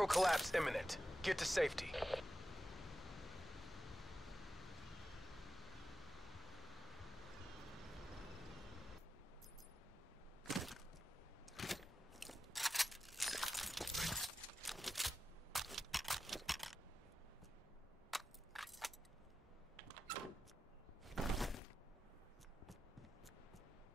Circle collapse imminent. Get to safety.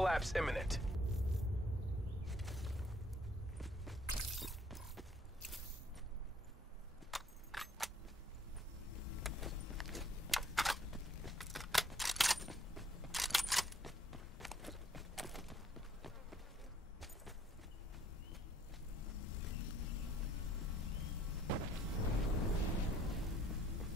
collapse imminent.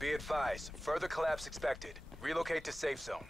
Be advised, further collapse expected. Relocate to safe zone.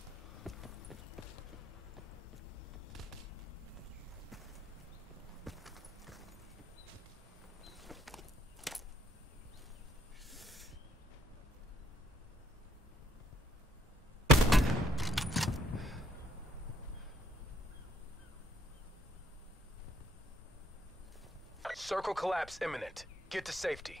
Circle collapse imminent. Get to safety.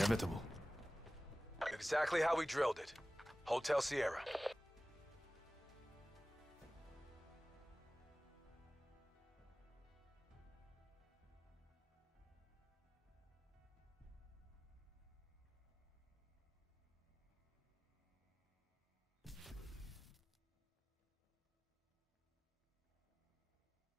Inevitable. Exactly how we drilled it. Hotel Sierra.